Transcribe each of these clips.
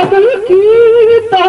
ਦਿਲ ਕੀਤਾ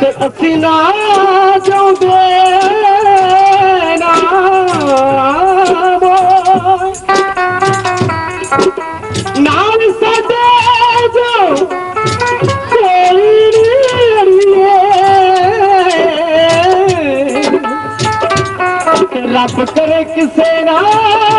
ਤੇ ਅਸੀਂ ਨਾ ਚਾਹੁੰਦੇ ਨਾ ਮੋਏ। ਨਾਲ ਸਾਡੇ ਜੋ ਕੋਈ ਨੀ ਅੜੀਏ। ਰੱਬ ਕਰੇ ਕਿਸੇ ਨਾਲ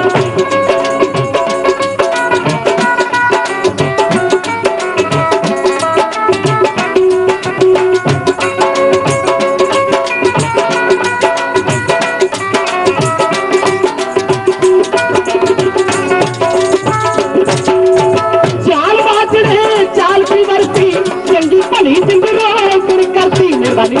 वाली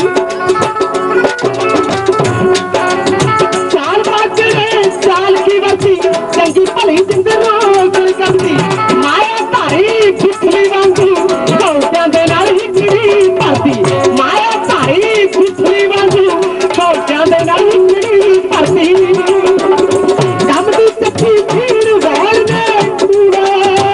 चाल पाँच चाल की बची चंगी भली ज़िंदगी रोकल करती। माया तारी बिजली वांगू कौटियाँ दे नाल हिकड़ी भरती माया तारी बिजली वांगू कौटियाँ दे नाल हिकड़ी भरती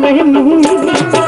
नहीं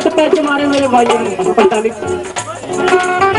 ਸੀ ਗੱਟ ਗੱਟ ਮਾਰੇ ਮੇਰੇ ਭਾਈ ਨੇ। ਪਤਾ ਨਹੀਂ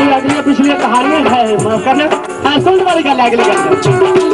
ਇਹ ਅਗਲੀਆਂ ਪਿਛਲੀਆਂ ਕਹਾਣੀਆਂ ਹੈ ਮੈਂ ਕਰਨਾ। ਹਾਂ ਵਾਲੀ ਗੱਲ ਹੈ, ਅਗਲੀ ਗੱਲ।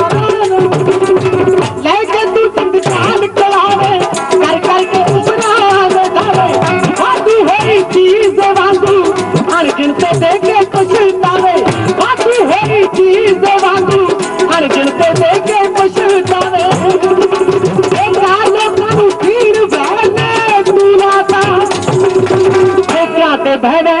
भरा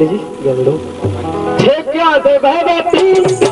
लीजिए ठेका दे भगवती